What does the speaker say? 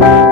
Bye.